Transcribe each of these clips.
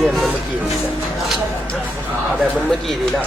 เนียนมันเมื่อกี้ดีนะเอาแบบมันเมื่อกี้ดีแล้ว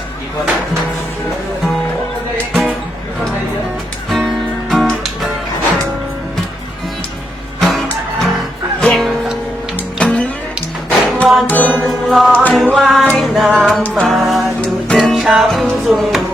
วันตัวหนึ่งลอยว่ายน้ำมาอยู่เจ็บช้ำสุร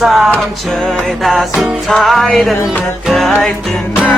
สามเฉยแต่สุดท้ายเดินมาเกยตื่นน้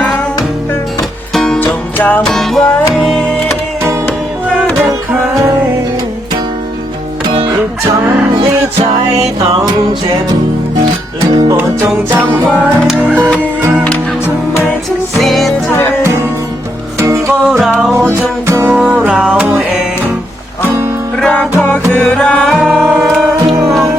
ำจงจำไว้ว่ารักใครคือทำให้ใจต้องเจ็บและโปรดจงจำไว้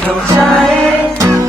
เข้าใจ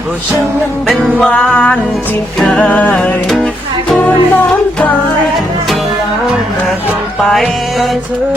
เพราฉันนั้นเป็นวานที่เคยพูดน้ำตายจะแล้วนะลงไปเธอ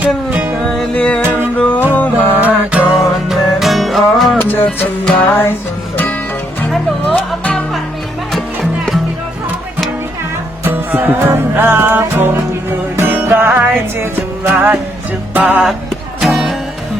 ฉันเคยเรียนรู้มาก่อนแต่มันอ่อจะทำลายฮัลโหลเอาข้าวผัดหมีมาให้กินนะกินรองท้องไปก่อนนี่นะสารอาผมอยู่ในร้ายที่ทำร้ายจะปาก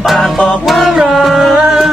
ปากบอกว่ารั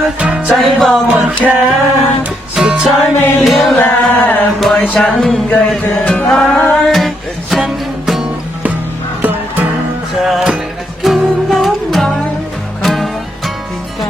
ก ใจบอกว่าแค่สุดท้ายไม่เลี้ยงแลปล่อยฉันเกยเกินร้ายฉันต้องเธอคืนน้ำลาย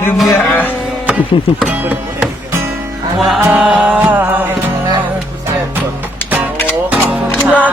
ลืมเนี่ยว่ารั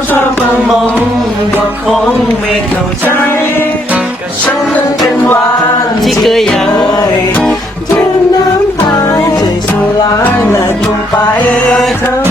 จะทำชอบประมงก็คงไม่เข้าใจก็ฉันนั้นเป็นหวานที่เคยยังทิ้งน้ำตายใจสลายแหลกลงไปทะเล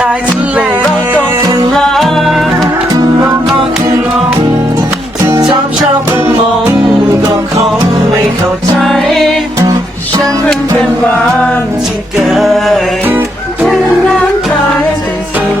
ตายทะเลรักก็คือรักหลงก็คือลงจะทำชอบประมงก็คงไม่เข้าใจ ฉันนั้นเป็นบ้านที่เกย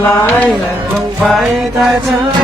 ลายและลงไปใต้ทะเล